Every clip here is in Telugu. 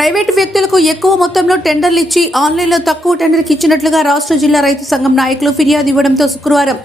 ప్రైవేటు వ్యక్తులకు ఎక్కువ మొత్తంలో టెండర్లు ఇచ్చి ఆన్లైన్లో తక్కువ టెండర్కి ఇచ్చినట్లుగా రాష్ట్ర జిల్లా రైతు సంఘం నాయకులు ఫిర్యాదు ఇవ్వడంతో శుక్రవారం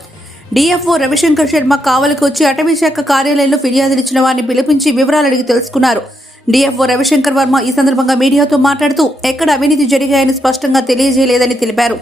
డిఎఫ్ఓ రవిశంకర్ శర్మ కావలికి వచ్చి అటవీ శాఖ కార్యాలయంలో ఫిర్యాదులు ఇచ్చిన వారిని పిలిపించి వివరాలు అడిగి తెలుసుకున్నారు. డిఎఫ్ఓ రవిశంకర్ వర్మ ఈ సందర్భంగా మీడియాతో మాట్లాడుతూ ఎక్కడ అవినీతి జరిగాయని స్పష్టంగా తెలియజేయలేదని తెలిపారు.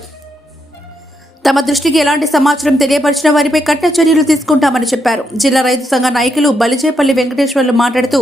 తమ దృష్టికి ఎలాంటి సమాచారం తెలియపరిచిన వారిపై కఠిన చర్యలు తీసుకుంటామని చెప్పారు. జిల్లా రైతు సంఘ నాయకులు బలిజేపల్లి వెంకటేశ్వర్లు మాట్లాడుతూ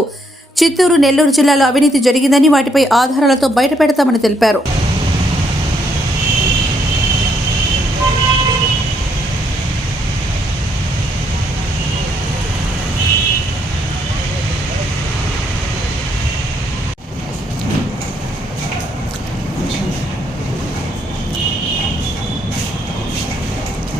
చిత్తూరు నెల్లూరు జిల్లాలో అవినీతి జరిగిందని వాటిపై ఆధారాలతో బయటపెడతామని తెలిపారు.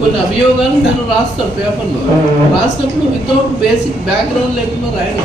కొన్ని అభియోగాలు మీరు రాస్తారు పేపర్లో. రాసినప్పుడు వితౌట్ బేసిక్ బ్యాక్గ్రౌండ్ లేకుండా రాయండి.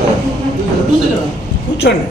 ఉంటుంది కదా? కూర్చోండి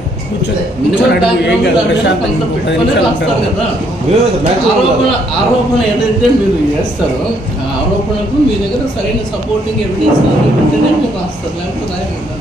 ఆరోపణ ఆరోపణ ఏదైతే మీరు చేస్తారో ఆ ఆరోపణకు మీ దగ్గర సరైన సపోర్టింగ్ ఎవిడెన్స్ ఉంటేనే మీరు రాస్తారు. లేకపోతే రాయకుండా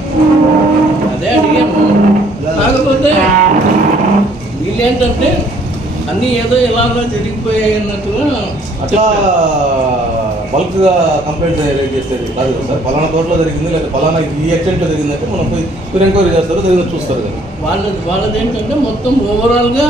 అదే అడిగాము కాకపోతే వీళ్ళేంటంటే అన్నీ ఏదో ఎలాగో జరిగిపోయాయి అన్నట్టుగా అట్లా బల్క్గా కంప్లైంట్ రైజ్ చేసేది కాదు సార్? పలానా తోటలో జరిగింది లేదా పలానా ఈ ఎక్స్టెంట్లో జరిగిందంటే మనం పోయి మీరు ఎంక్వైరీ చేస్తారు జరిగింది చూస్తారు కదా. వాళ్ళ వాళ్ళది ఏంటంటే మొత్తం ఓవరాల్గా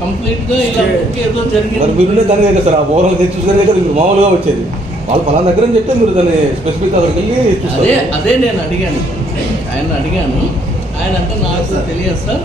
కంప్లీట్గా ఇలా ఏదో మరి జరిగింది మీరు దాని కదా సార్? ఆ ఓవరాల్ తెచ్చి చూసుకునే కదా మీరు మామూలుగా వచ్చేది. వాళ్ళు పలానా దగ్గర అని చెప్తే మీరు దాన్ని స్పెసిఫిక్ అక్కడికి వెళ్ళి అదే చూస్తారు అదే నేను అడిగాను. ఆయన అడిగాను. ఆయన అంటే నాకు తెలియదు సార్.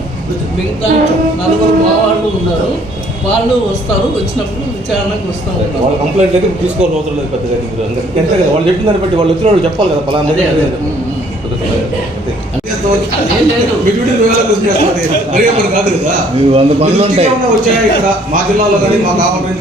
మిగతా నలుగురు మా వాళ్ళు ఉన్నారు. వాళ్ళు వస్తారు వచ్చినప్పుడు విచారణకు వస్తూ వాళ్ళ కంప్లైంట్ అయితే మీరు తీసుకోవాల్సిన అవసరం లేదు పెద్దగా మీరు. అంతే అంతే కదా వాళ్ళు చెప్పిన దాన్ని బట్టి వాళ్ళు వచ్చిన వాళ్ళు చెప్పాలి కదా లేదు. మీ జిల్లాలో కానీ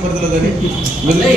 పరిధిలో కానీ.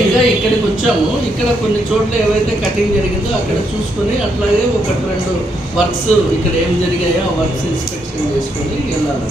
ఇంకా ఇక్కడికి వచ్చాము. ఇక్కడ కొన్ని చోట్ల ఏవైతే కటింగ్ జరిగిందో అక్కడ చూసుకొని అట్లాగే ఒకటి రెండు వర్క్స్ ఇక్కడ ఏం జరిగాయో ఆ వర్క్స్ ఇన్స్పెక్షన్ చేసుకొని వెళ్ళాలి.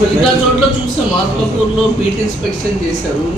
మిగతా చోట్ల చూసాం. ఆత్మకూరులో పీట్ ఇన్స్పెక్షన్ చేశారు.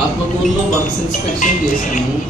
ఆత్మకూరులో వర్క్స్ ఇన్స్పెక్షన్ చేశాము.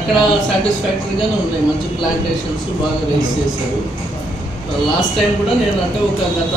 అక్కడ సాటిస్ఫాక్టరీగానే ఉన్నాయి. మంచి ప్లాంటేషన్స్ బాగా రేస్ చేశారు. లాస్ట్ టైం కూడా నేను అంటే ఒక గత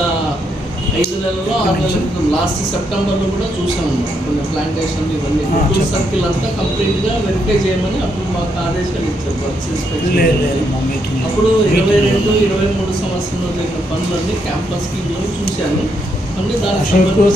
ఐదు నెలల్లో ఆరు నెలల క్రితం లాస్ట్ సెప్టెంబర్లో కూడా చూసాము కొన్ని ప్లాంటేషన్లు ఇవన్నీ. గుంటూరు సర్కిల్ అంతా కంప్లీట్గా వెరిఫై చేయమని అప్పుడు మాకు ఆదేశాలు ఇచ్చారు వర్క్స్ ఇన్స్పెక్షన్ అప్పుడు ఇరవై రెండు ఇరవై మూడు సంవత్సరంలో జరిగిన పనులన్నీ క్యాంపస్ స్కీమ్లో చూశాను.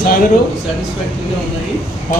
సాగరు. దానికి సాటిస్ఫాక్టరీగా ఉన్నాయి.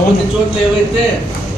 కొన్ని చోట్ల ఏవైతే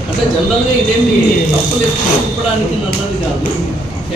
అంటే జనరల్గా ఇదేమి తప్పులు ఎక్కువ చూపడానికి అన్నది కాదు.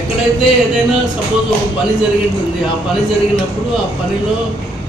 ఎక్కడైతే ఏదైనా సపోజ్ ఒక పని జరిగింటుంది ఆ పని జరిగినప్పుడు ఆ పనిలో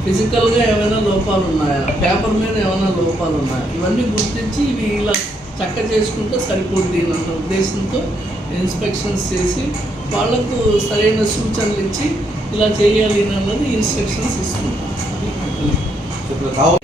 ఫిజికల్గా ఏమైనా లోపాలు ఉన్నాయా పేపర్ మీద ఏమైనా లోపాలు ఉన్నాయా ఇవన్నీ గుర్తించి ఇవి ఇలా చక్క చేసుకుంటే సరిపోద్ది అన్న ఉద్దేశంతో ఇన్స్పెక్షన్స్ చేసి వాళ్ళకు సరైన సూచనలు ఇచ్చి ఇలా చేయాలి అన్నది ఇన్స్ట్రక్షన్స్ ఇస్తున్నాం.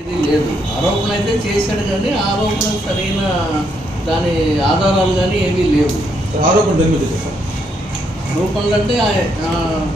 ఇది లేదు. ఆరోపణ అయితే చేశాడు కానీ ఆరోపణ సరైన దాని ఆధారాలు కానీ ఏమీ లేవు. ఆరోపణ ఆరోపణలు అంటే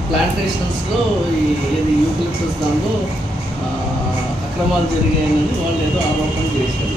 ప్లాంటేషన్స్లో ఈ ఏది యూటిలిటీస్ దానిలో అక్రమాలు జరిగాయని వాళ్ళు ఏదో ఆరోపణ చేశారు.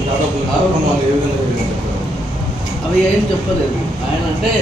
అవి ఏం చెప్పలేదు. ఆయన అంటే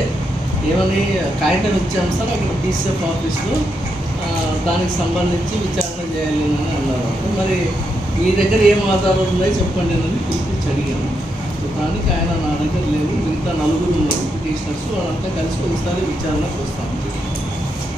ఏమని కాగితం ఇచ్చాము సార్ అక్కడ టీసీఎఫ్ ఆఫీస్లో దానికి సంబంధించి విచారణ చేయాలి అని అన్నారు. మరి మీ దగ్గర ఏం ఆధారాలు ఉన్నాయో చెప్పండి అని పిలిపించి అడిగాను. సో దానికి ఆయన నా దగ్గర లేవు మిగతా నలుగురు ఉన్నారు. పిటిషనర్స్ వాళ్ళంతా కలిసి ఒకసారి విచారణకు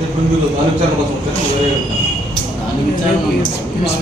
ఇప్పుడు మీరు దాని విచారణ కోసం. దాని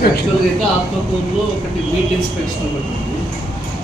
యాక్చువల్గా అయితే ఆత్మకూరులో ఒకటి బీట్ ఇన్స్పెక్షన్ ఒకటి ఉంది.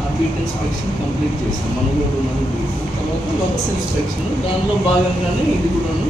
ఆ బీట్ ఇన్స్పెక్షన్ కంప్లీట్ చేసాం మనగోడు మన బీట్ తర్వాత వర్క్స్ ఇన్స్పెక్షన్ దానిలో భాగంగానే ఇది కూడాను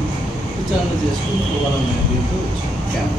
విచారణ చేసుకుని పోవాలనే దీంతో వచ్చాం. క్యాంప్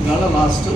ఇవాళ లాస్ట్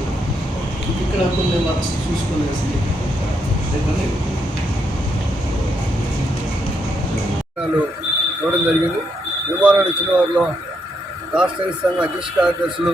ఇక్కడ కొన్ని వర్క్స్ చూసుకునేసి ఎక్కడ వివరాలు ఇవ్వడం జరిగింది. వివరాలు ఇచ్చిన వారిలో రాష్ట్ర రైతు సంఘ అధ్యక్ష కార్యదర్శులు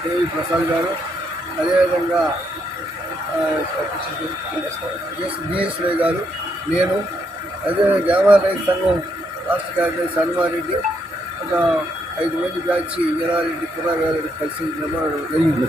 కేవీ ప్రసాద్ గారు అదేవిధంగా ఆ, ఎస్ బిఎస్వై గారు నేను అదేవిధంగా గ్రామ రైతు సంఘం రాష్ట్ర కార్యదర్శి హనుమారెడ్డి ఒక ఐదు మంది బ్యాచ్ వీరారెడ్డి కుర్రారెడ్డి కలిసి మెమోరాండం జరిగింది.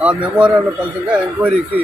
ఆ మెమోరాండం ఫలితంగా ఎంక్వైరీకి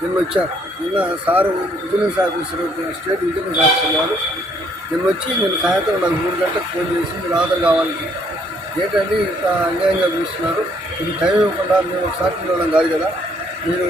నిన్న వచ్చారు నిన్న sir vigilance officer state vigilance officer వారు నిన్న వచ్చి నేను సాయంత్రం నాకు మూడు గంటలకు ఫోన్ చేసి మీరు ఆధార్ కావాలి ఏంటంటే ఇంత అన్యాయంగా చూస్తున్నారు ఇది టైం ఇవ్వకుండా మేము ఒకసారి ఇవ్వడం కాదు కదా. మీరు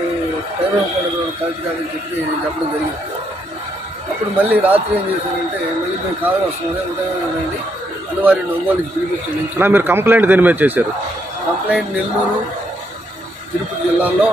టైం ఇవ్వకుండా కరెక్ట్ కాదని చెప్పి నేను చెప్పడం జరిగింది. అప్పుడు మళ్ళీ రాత్రి ఏం చేశారంటే మళ్ళీ మేము కావాలి వస్తున్నాం ఉదయం రండి. అన్నవారిని ఒంగోలు నుంచి పిలిపించండి మీరు కంప్లైంట్ దేని మీద చేశారు? కంప్లైంట్ నెల్లూరు తిరుపతి జిల్లాలో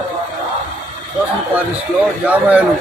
సోషల్ ఫారెస్ట్లో జామాయిలు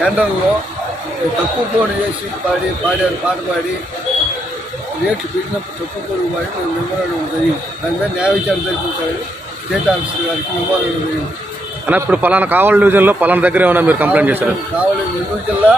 టెండర్లో తక్కువ కోడి చేసి పాడి పాడారు పాట పాడి రేట్లు పెట్టినప్పుడు తక్కువ కోడి పాడి మేము మెమోరాండం జరిగింది. దాని మీద న్యాయ విచారణ జరిపించాలని స్టేట్ ఆఫీసర్ గారికి మెమోరాండం జరిగింది. అన్న ఇప్పుడు పలానా కావలి డివిజన్లో పలానా దగ్గర ఏమైనా మీరు కంప్లైంట్ చేశారు? కావాలి నెల్లూరు జిల్లా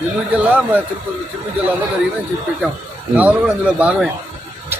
నెల్లూరు జిల్లా మా తిరుపతి తిరుపతి జిల్లాలో జరిగిందని చెప్పి పెట్టాం. కావాలి కూడా అందులో భాగమే.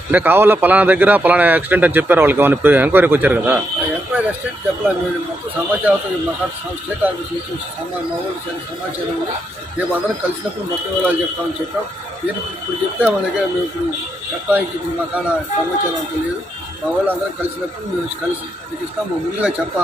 అంటే కావాలో పలానా దగ్గర పలానా యాక్సిడెంట్ అని చెప్పారు వాళ్ళకి? మన ఎంక్వైరీకి వచ్చారు కదా? ఎంక్వైరీ ఎస్టేట్ చెప్పలేదు మీరు మొత్తం సమాచారంతో మాకు స్టేట్ ఆఫీస్ నుంచి సమా మా ఊళ్ళో సరే సమాచారం ఉంది. రేపు అందరం కలిసినప్పుడు మొత్తం వివరాలు చెప్తామని చెప్పాం. మీరు ఇప్పుడు చెప్తే మన దగ్గర మేము ఇప్పుడు చెప్పడానికి ఇప్పుడు మా కాడ సమాచారం అంత లేదు. మా వాళ్ళు అందరం కలిసినప్పుడు మేము కలిసి మీకు ఇస్తాం. ముందుగా చెప్ప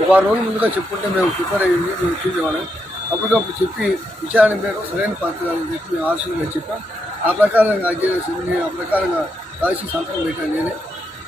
ఒక వారం రోజులు ముందుగా చెప్పుకుంటే మేము ప్రిపేర్ అయ్యింది మేము చూసేవాళ్ళం. అప్పటికప్పుడు చెప్పి విచారణ మీద సరైన పద్ధతి అని చెప్పి మేము ఆశలుగా చెప్పాం. ఆ ప్రకారంగా అధ్యయనం నేను ఆ ప్రకారంగా రాసి సంతకం పెట్టాను నేనే.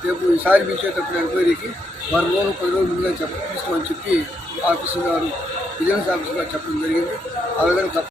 రేపు ఈసారి పిలిచేటప్పుడు ఎంక్వైరీకి వారం రోజులు పది రోజులు ముందుగా చెప్ప తీసుకోమని చెప్పి ఆఫీసర్ గారు విజిలెన్స్ ఆఫీసర్ గారు చెప్పడం జరిగింది. ఆ విధంగా